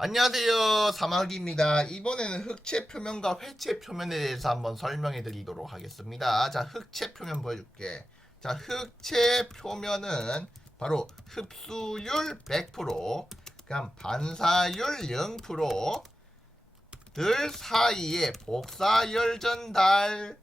안녕하세요. 사막입니다. 이번에는 흑체 표면과 회체 표면에 대해서 한번 설명해 드리도록 하겠습니다. 자 흑체 표면 보여줄게. 자 흑체 표면은 바로 흡수율 100% 그럼 반사율 0%들 사이에 복사열 전달을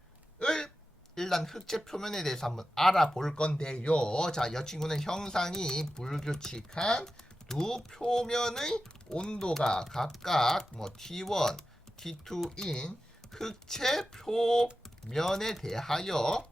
일단 흑체 표면에 대해서 한번 알아볼 건데요. 자이 친구는 형상이 불규칙한 두 표면의 온도가 각각 뭐 T1, T2인 흑체 표면에 대하여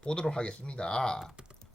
보도록 하겠습니다.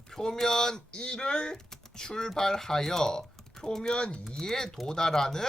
표면 1을 출발하여 표면 2에 도달하는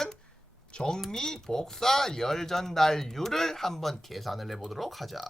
정미 복사 열 전달률을 한번 계산을 해보도록 하자.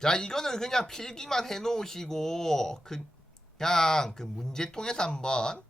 자, 이거는 그냥 필기만 해놓으시고 그 그냥 그 문제통에서 한번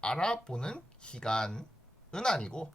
알아보는 시간은 아니고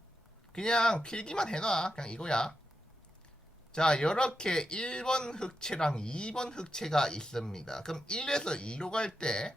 그냥 필기만 해놔. 그냥 이거야. 자 이렇게 1번 흑체랑 2번 흑체가 있습니다. 그럼 1에서 2로 갈 때가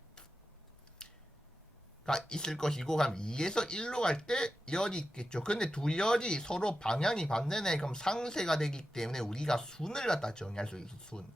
있을 것이고 그럼 2에서 1로 갈 때 열이 있겠죠. 근데 두 열이 서로 방향이 반대네. 그럼 상쇄가 되기 때문에 우리가 순을 갖다 정의할 수 있어 순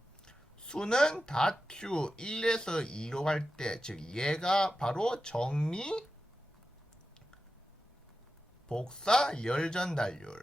수는 다큐 1에서 2로 갈 때, 즉 얘가 바로 정리 복사 열 전달률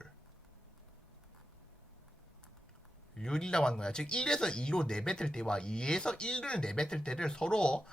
율이라고 하는 거야. 즉 1에서 2로 내뱉을 때와 2에서 1을 내뱉을 때를 서로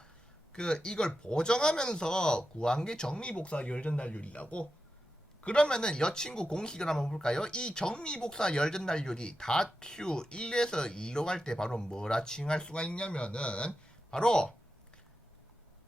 그 이걸 보정하면서 구한 게 정리 복사 열 전달률이라고 그러면은 여 친구 공식을 한번 볼까요? 이 정리복사 열전달률이 다큐 1에서 2로 갈 때 바로 뭐라 칭할 수가 있냐면은 바로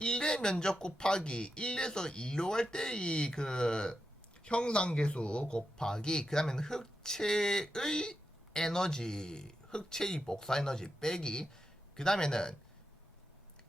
1의 면적 곱하기 1에서 2로 갈 때 이 그 형상계수 곱하기 그 다음에는 흑체의 에너지 흑체의 복사 에너지 빼기 그 다음에는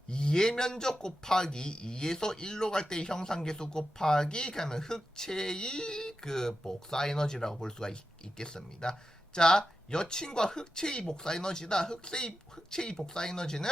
2의 면적 곱하기 2에서 1로 갈 때의 형상계수 곱하기 그러면 흑체의 그 복사 에너지라고 볼 수가 있, 겠습니다 자, 여친과 흑체의 복사 에너지다. 흑체의, 흑체의 복사 에너지는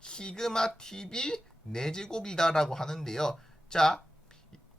시그마 TV 4제곱이다라고 하는데요. 자,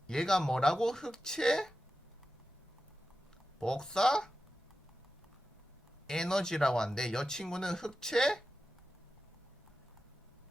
얘가 뭐라고? 흑체 복사 에너지라고 하는데 여 친구는 흑체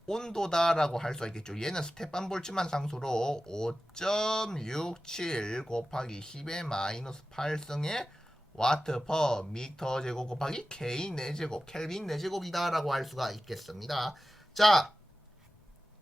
온도다라고 할 수가 있겠죠. 얘는 스테판 볼츠만 상수로 5.67 곱하기 10의 마이너스 8승의 와트 퍼 미터 제곱 곱하기 K 4제곱 켈빈 4제곱이다라고 할 수가 있겠습니다. 자,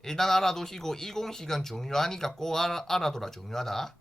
일단 알아두시고 이 공식은 중요하니까 꼭 알아, 알아둬라 중요하다.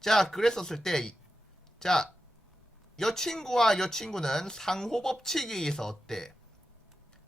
자, 그랬었을 때, 자, 여 친구와 여 친구는 상호 법칙에 의해서 어때?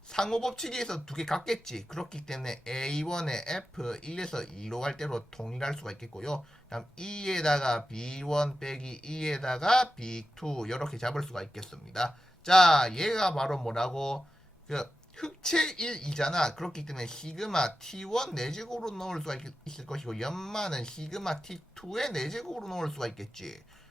상호 법칙에서 두 개 같겠지. 그렇기 때문에 A1의 F 1에서 2로 갈 때로 동일할 수가 있겠고요. 그다음 2에다가 B1 빼기 2에다가 B2 이렇게 잡을 수가 있겠습니다. 자, 얘가 바로 뭐라고 그 흑체 1이잖아. 그렇기 때문에 시그마 T1 내제곱으로 넣을 수가 있, 있을 것이고 연마는 시그마 T2의 내제곱으로 넣을 수가 있겠지.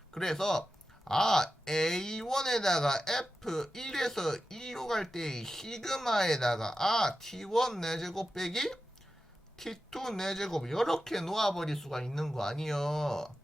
그래서 아, A1에다가 F1에서 2로 갈때 시그마에다가 아, T1 내제곱 빼기 T2 내제곱 이렇게 놓아버릴 수가 있는 거 아니요.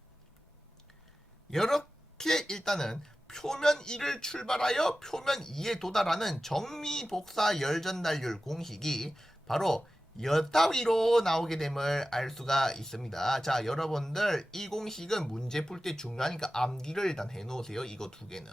이렇게 일단은 표면 1을 출발하여 표면 2에 도달하는 정미 복사 열 전달률 공식이 바로 여따위로 나오게 됨을 알 수가 있습니다. 자, 여러분들 이 공식은 문제 풀 때 중요하니까 암기를 일단 해놓으세요. 이거 두 개는.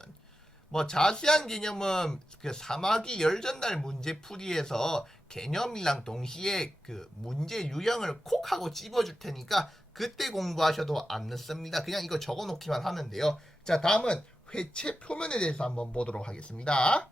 뭐 자세한 개념은 그 사마귀 열전달 문제 풀이에서 개념이랑 동시에 그 문제 유형을 콕 하고 찝어줄 테니까 그때 공부하셔도 안 늦습니다. 그냥 이거 적어놓기만 하면 돼요. 자, 다음은 회체 표면에 대해서 한번 보도록 하겠습니다.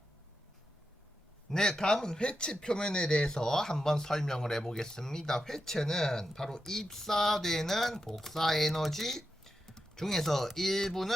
네, 다음은 회체 표면에 대해서 한번 설명을 해보겠습니다. 회체는 바로 입사되는 복사 에너지 중에서 일부는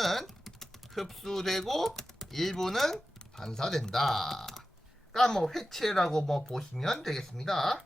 흡수되고 일부는 반사된다. 그러니까 뭐 회체라고 뭐 보시면 되겠습니다.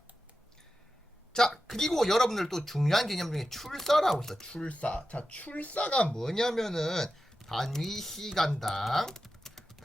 자, 그리고 여러분들 또 중요한 개념 중에 출사라고 있어. 출사. 자, 출사가 뭐냐면은 단위 시간당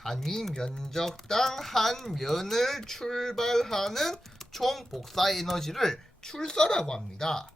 단위 면적당 한 면을 출발하는 총 복사 에너지를 출사라고 합니다.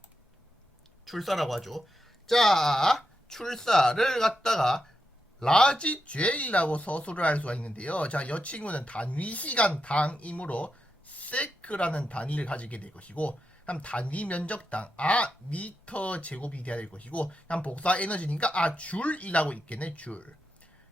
출사라고 하죠. 자, 출사를 갖다가 라지 J라고 서술을 할 수가 있는데요. 자, 이 친구는 단위 시간 당이므로 세크라는 단위를 가지게 될 것이고, 그럼 단위 면적당 아 미터 제곱이 돼야 될 것이고, 그럼 복사 에너지니까 아 줄이라고 있겠네 줄.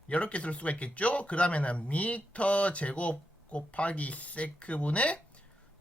이렇게 쓸 수가 있겠죠. 그러면은 미터 제곱 곱하기 세크분의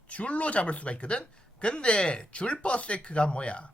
줄로 잡을 수가 있거든. 근데 줄퍼 세크가 뭐야?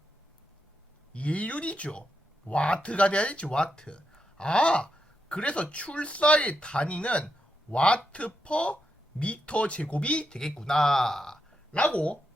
일률이죠. 와트가 돼야 되지 와트. 아 그래서 출사의 단위는 와트 퍼 미터 제곱이 되겠구나. 라고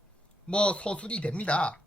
뭐 서술이 됩니다.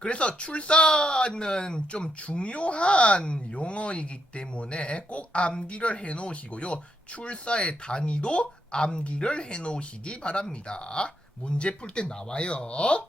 그래서 출사는 좀 중요한 용어이기 때문에 꼭 암기를 해 놓으시고요. 출사의 단위도 암기를 해 놓으시기 바랍니다. 문제 풀 때 나와요.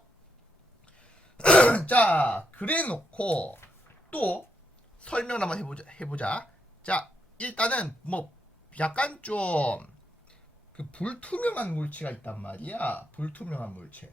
자, 그래 놓고 또 설명을 한번 해보자. 해보자. 자, 일단은 뭐 약간 좀 그 불투명한 물체가 있단 말이야. 불투명한 물체.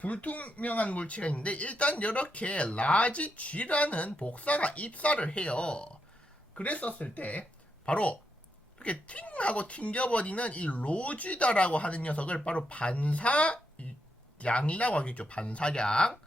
불투명한 물체가 있는데 일단 이렇게 라지 G라는 복사가 입사를 해요. 그랬었을 때 바로 이렇게 팅 하고 튕겨버리는 이 로지다라고 하는 녀석을 바로 반사량이라고 하겠죠. 반사량.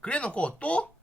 그래놓고 또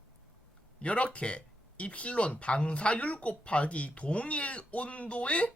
이렇게 입실론 방사율 곱하기 동일 온도의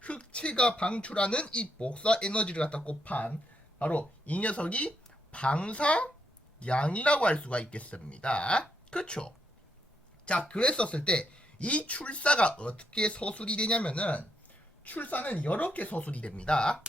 흑체가 방출하는 이 복사 에너지를 갖다 곱한 바로 이 녀석이 방사량이라고 할 수가 있겠습니다. 그렇죠? 자, 그랬었을 때 이 출사가 어떻게 서술이 되냐면은 출사는 이렇게 서술이 됩니다.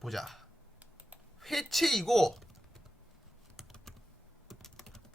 보자. 회체이고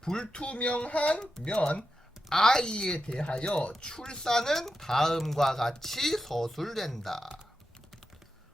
불투명한 면 i에 대하여 출사는 다음과 같이 서술된다.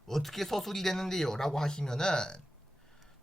어떻게 서술이 되는데요? 라고 하시면은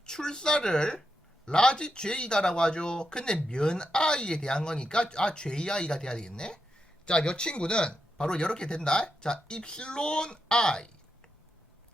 출사를 라지 J다라고 하죠. 근데 면 i에 대한 거니까 아 JI가 돼야 되겠네. 자, 이 친구는 바로 이렇게 된다. 자, i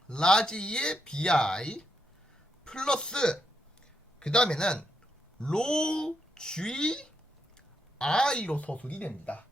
라지의 bi 플러스 그 다음에는 로 G i로 서술이 됩니다.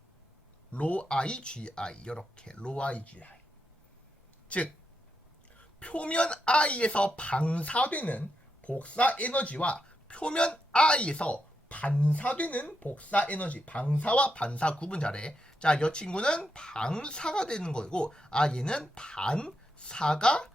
로 i g i 이렇게 로 i g i 즉 표면 i에서 방사되는 복사 에너지와 표면 i에서 반사되는 복사 에너지 방사와 반사 구분 잘해. 자 이 친구는 방사가 되는 거고 아 얘는 반사가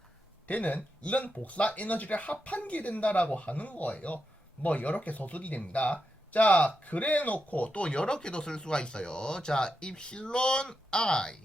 되는 이런 복사 에너지를 합한 게 된다라고 하는 거예요. 뭐 이렇게 서술이 됩니다. 자 그래 놓고 또 이렇게도 쓸 수가 있어요. 자 입실론 i.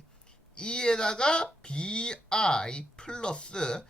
이에다가 bi 플러스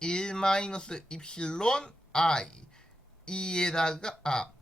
1 마이너스 입실론 i 이에다가 아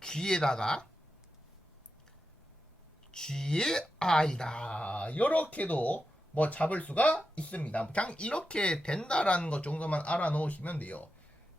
g에다가 g의 i다 이렇게도 뭐 잡을 수가 있습니다. 그냥 이렇게 된다라는 것 정도만 알아놓으시면 돼요.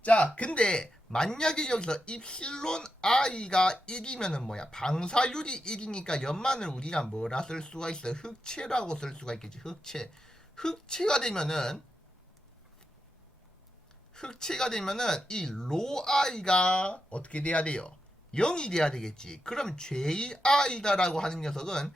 자, 근데 만약에 여기서 입실론 i가 1이면은 뭐야? 방사율이 1이니까 연만을 우리가 뭐라 쓸 수가 있어? 흑체라고 쓸 수가 있겠지. 흑체. 흑체가 되면은 흑체가 되면은 이 로 i가 어떻게 돼야 돼요? 0이 돼야 되겠지. 그럼 ji다라고 하는 녀석은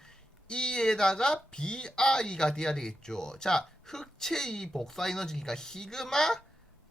e에다가 bi가 돼야 되겠죠. 자, 흑체의 복사 에너지가 시그마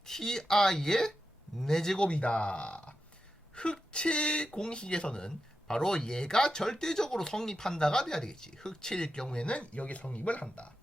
ti의 4제곱이다. 흑체 공식에서는 바로 얘가 절대적으로 성립한다가 돼야 되겠지. 흑체일 경우에는 여기 성립을 한다.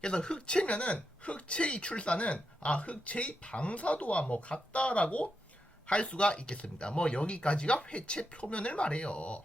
그래서 흑체면은 흑체의 출사는 아 흑체의 방사도와 뭐 같다라고 할 수가 있겠습니다. 뭐 여기까지가 회체 표면을 말해요.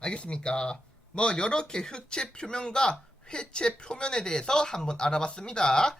알겠습니까? 뭐 이렇게 흑체 표면과 회체 표면에 대해서 한번 알아봤습니다.